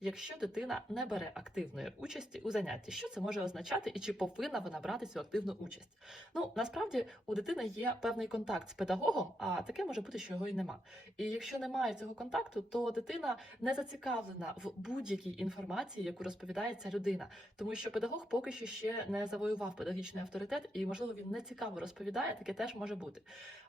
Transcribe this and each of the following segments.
Якщо дитина не бере активної участі у занятті, що це може означати і чи повинна вона брати цю активну участь? Ну насправді у дитини є певний контакт з педагогом, а таке може бути, що його і нема. І якщо немає цього контакту, то дитина не зацікавлена в будь-якій інформації, яку розповідає ця людина, тому що педагог поки що ще не завоював педагогічний авторитет, і можливо він не цікаво розповідає. Таке теж може бути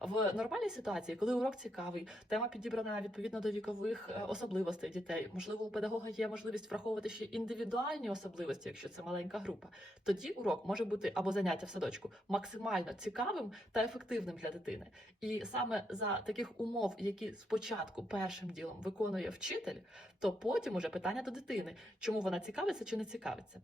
в нормальній ситуації, коли урок цікавий, тема підібрана відповідно до вікових е, особливостей дітей. Можливо, у педагога є можливість враховувати ще індивідуальні особливості, якщо це маленька група. Тоді урок може бути або заняття в садочку максимально цікавим та ефективним для дитини. І саме за таких умов, які спочатку першим ділом виконує вчитель, то потім уже питання до дитини, чому вона цікавиться чи не цікавиться.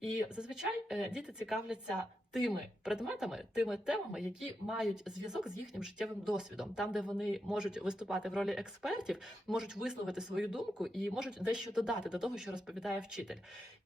І зазвичай е, діти цікавляться тими предметами, тими темами, які мають зв'язок з їхнім життєвим досвідом, там, де вони можуть виступати в ролі експертів, можуть висловити свою думку і можуть дещо додати до того, що розповідає вчитель.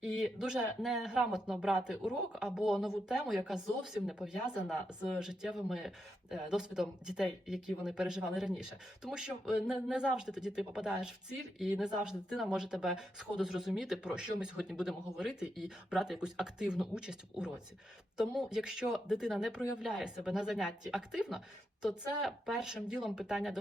І дуже неграмотно брати урок або нову тему, яка зовсім не пов'язана з життєвими е, досвідом дітей, які вони переживали раніше. Тому що е, не, не завжди тоді ти попадаєш в ціль, і не завжди дитина може тебе сходу зрозуміти, про що ми сьогодні будемо говорити, і брати якусь активну участь в уроці. Тому, якщо дитина не проявляє себе на занятті активно, то це першим ділом питання до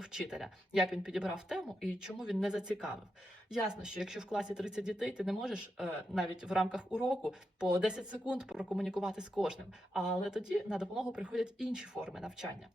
вчителя, як він підібрав тему і чому він не зацікавив. Ясно, що якщо в класі 30 дітей, ти не можеш е, навіть в рамках уроку по 10 секунд прокомунікувати з кожним, але тоді на допомогу приходять інші форми навчання.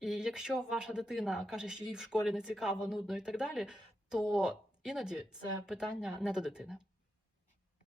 І якщо ваша дитина каже, що їй в школі не цікаво, нудно і так далі, то іноді це питання не до дитини.